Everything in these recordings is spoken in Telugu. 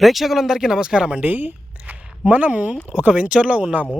ప్రేక్షకులందరికీ నమస్కారం అండి. మనం ఒక వెంచర్లో ఉన్నాము.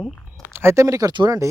అయితే మీరు ఇక్కడ చూడండి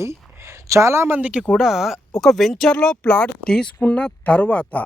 చాలామందికి కూడా ఒక వెంచర్లో ప్లాట్ తీసుకున్న తర్వాత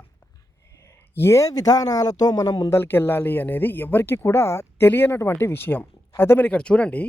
ఏ విధానాలతో మనం ముందరికెళ్ళాలి అనేది ఎవరికి కూడా తెలియనటువంటి విషయం. అయితే మీరు ఇక్కడ చూడండి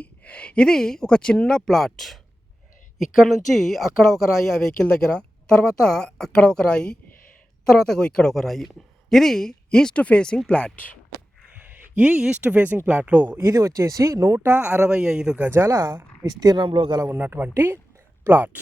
ఇది ఒక చిన్న ప్లాట్. ఇక్కడ నుంచి అక్కడ ఒక రాయి ఆ వెహికల్ దగ్గర తర్వాత అక్కడ ఒక రాయి తర్వాత ఇక్కడ ఒక రాయి. ఇది ఈస్ట్ ఫేసింగ్ ప్లాట్. ఈ ఈస్ట్ ఫేసింగ్ ప్లాట్లో ఇది వచ్చేసి నూట అరవై ఐదు గజాల విస్తీర్ణంలో గల ఉన్నటువంటి ప్లాట్.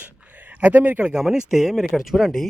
అయితే మీరు ఇక్కడ గమనిస్తే మీరు ఇక్కడ చూడండి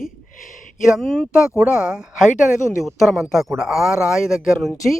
ఇదంతా కూడా హైట్ అనేది ఉంది ఉత్తరం అంతా కూడా. ఆ రాయి దగ్గర నుంచి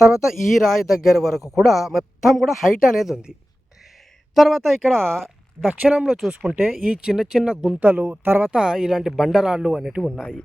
తర్వాత ఈ రాయి దగ్గర వరకు కూడా మొత్తం కూడా హైట్ అనేది ఉంది. తర్వాత ఇక్కడ దక్షిణంలో చూసుకుంటే ఈ చిన్న చిన్న గుంతలు తర్వాత ఇలాంటి బండరాళ్ళు అనేటివి ఉన్నాయి.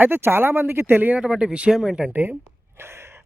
అయితే చాలామందికి తెలియనటువంటి విషయం ఏంటంటే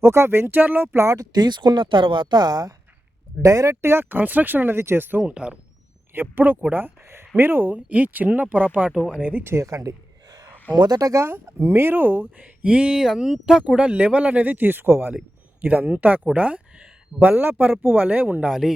ఒక వెంచర్లో ప్లాట్ తీసుకున్న తర్వాత డైరెక్ట్గా కన్స్ట్రక్షన్ అనేది చేస్తూ ఉంటారు. ఎప్పుడూ కూడా మీరు ఈ చిన్న పొరపాటు అనేది చేయకండి. మొదటగా మీరు ఈ అంతా కూడా లెవెల్ అనేది తీసుకోవాలి. ఇదంతా కూడా బల్లపరుపు వలె ఉండాలి.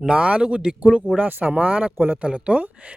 నాలుగు దిక్కులు కూడా సమాన కొలతలతో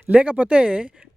లేకపోతే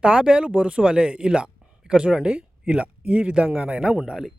తాబేలు బొరుసు వలె ఇలా. ఇక్కడ చూడండి ఇలా. ఈ విధంగానైనా ఉండాలి.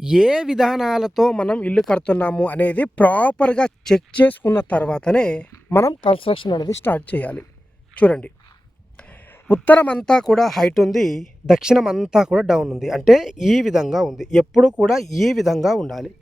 ఏ విధానాలతో మనం ఇల్లు కడుతున్నాము అనేది ప్రాపర్గా చెక్ చేసుకున్న తర్వాతనే మనం కన్స్ట్రక్షన్ అనేది స్టార్ట్ చేయాలి. చూడండి. ఉత్తరం అంతా కూడా హైట్ ఉంది దక్షిణం అంతా కూడా డౌన్ ఉంది. అంటే ఈ విధంగా ఉంది. ఎప్పుడు కూడా ఈ విధంగా ఉండాలి.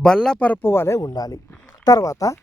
బల్లపరుపు వలె ఉండాలి. తర్వాత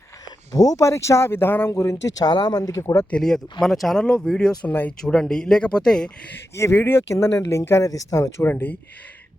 భూపరీక్ష విధానం గురించి చాలామందికి కూడా తెలియదు. మన ఛానల్లో వీడియోస్ ఉన్నాయి చూడండి. లేకపోతే ఈ వీడియో కింద నేను లింక్ అనేది ఇస్తాను చూడండి.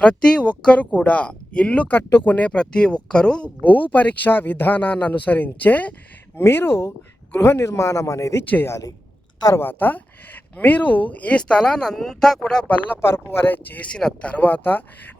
ప్రతి ఒక్కరు కూడా ఇల్లు కట్టుకునే ప్రతి ఒక్కరూ భూ పరీక్ష విధానాన్ని అనుసరించే మీరు గృహ నిర్మాణం అనేది చేయాలి. తర్వాత మీరు ఈ స్థలాన్ని అంతా కూడా బల్లపరుపు వరే చేసిన తర్వాత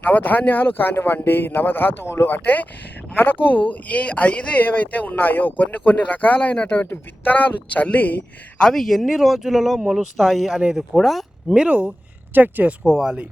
నవధాన్యాలు కానివ్వండి నవధాతువులు అంటే మనకు ఈ ఐదు ఏవైతే ఉన్నాయో కొన్ని కొన్ని రకాలైనటువంటి విత్తనాలు చల్లి అవి ఎన్ని రోజులలో మొలుస్తాయి అనేది కూడా మీరు చెక్ చేసుకోవాలి.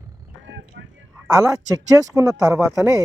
అలా చెక్ చేసుకున్న తర్వాతనే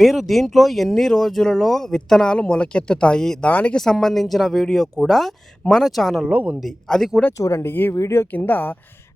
మీరు దీంట్లో ఎన్ని రోజులలో విత్తనాలు మొలకెత్తుతాయి దానికి సంబంధించిన వీడియో కూడా మన ఛానల్లో ఉంది. అది కూడా చూడండి. ఈ వీడియో కింద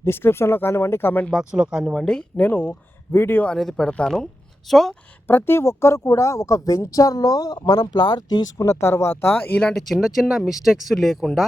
డిస్క్రిప్షన్లో కానివ్వండి కామెంట్ బాక్స్లో కానివ్వండి నేను వీడియో అనేది పెడతాను. సో ప్రతి ఒక్కరు కూడా ఒక వెంచర్లో మనం ప్లాట్ తీసుకున్న తర్వాత ఇలాంటి చిన్న చిన్న మిస్టేక్స్ లేకుండా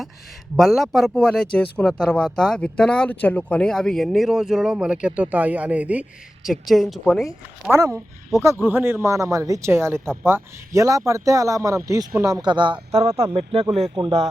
బల్లపరుపు వలె చేసుకున్న తర్వాత విత్తనాలు చల్లుకొని అవి ఎన్ని రోజులలో మొలకెత్తుతాయి అనేది చెక్ చేయించుకొని మనం ఒక గృహ నిర్మాణం అనేది చేయాలి తప్ప ఎలా పడితే అలా మనం తీసుకున్నాం కదా తర్వాత మెట్నెకు లేకుండా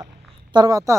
తర్వాత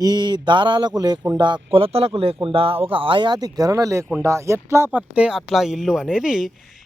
ఈ దారాలకు లేకుండా కొలతలకు లేకుండా ఒక ఆయాది గణన లేకుండా ఎట్లా పడితే అట్లా ఇల్లు అనేది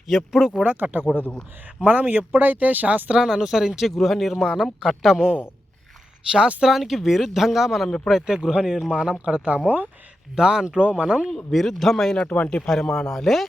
ఎప్పుడు కూడా కట్టకూడదు. మనం ఎప్పుడైతే శాస్త్రాన్ని అనుసరించి గృహ నిర్మాణం కట్టమో శాస్త్రానికి విరుద్ధంగా మనం ఎప్పుడైతే గృహ నిర్మాణం కడతామో దాంట్లో మనం విరుద్ధమైనటువంటి పరిమాణాలే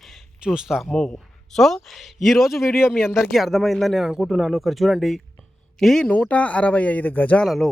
చూస్తాము. సో ఈరోజు వీడియో మీ అందరికీ అర్థమైందని నేను అనుకుంటున్నాను. ఇక్కడ చూడండి. ఈ నూట అరవై ఐదు గజాలలో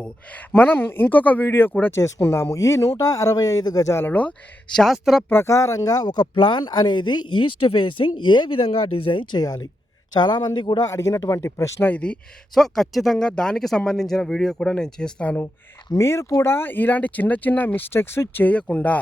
మనం ఇంకొక వీడియో కూడా చేసుకుందాము. ఈ నూట అరవై ఐదు గజాలలో శాస్త్ర ప్రకారంగా ఒక ప్లాన్ అనేది ఈస్ట్ ఫేసింగ్ ఏ విధంగా డిజైన్ చేయాలి? చాలామంది కూడా అడిగినటువంటి ప్రశ్న ఇది. సో ఖచ్చితంగా దానికి సంబంధించిన వీడియో కూడా నేను చేస్తాను. మీరు కూడా ఇలాంటి చిన్న చిన్న మిస్టేక్స్ చేయకుండా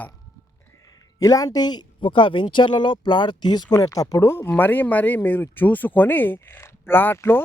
ఇలాంటి ఒక వెంచర్లలో ప్లాట్ తీసుకునేటప్పుడు మరీ మరీ మీరు చూసుకొని ప్లాట్లో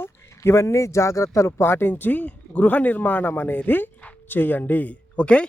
ఇవన్నీ జాగ్రత్తలు పాటించి గృహ నిర్మాణం అనేది చేయండి. ఓకే?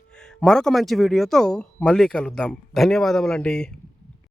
మరొక మంచి వీడియోతో మళ్ళీ కలుద్దాం. ధన్యవాదములండి.